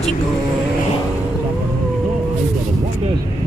chiku.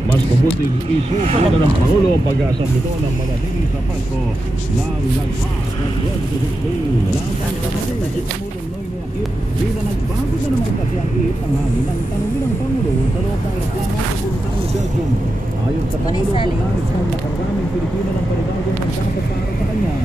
Mas mabuting isusunod ng Pangulo ang pag-asam nito ng manatili sa pasto ng lagpas at 2016. Si Pangulong Noynoy Aquino, Bila nagbago na naman kasi ang ihip ng hangin ang tanongin ng Pangulo sa loob ng reklamo sa puntang ni Belgium. Ayon sa Pangulo, nais ng makaraming Pilipino ng panibagong para sa kanya,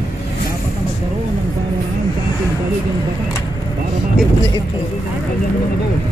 dapat na magkaroon ng pamaraan sa ating saligang batas ابن ابن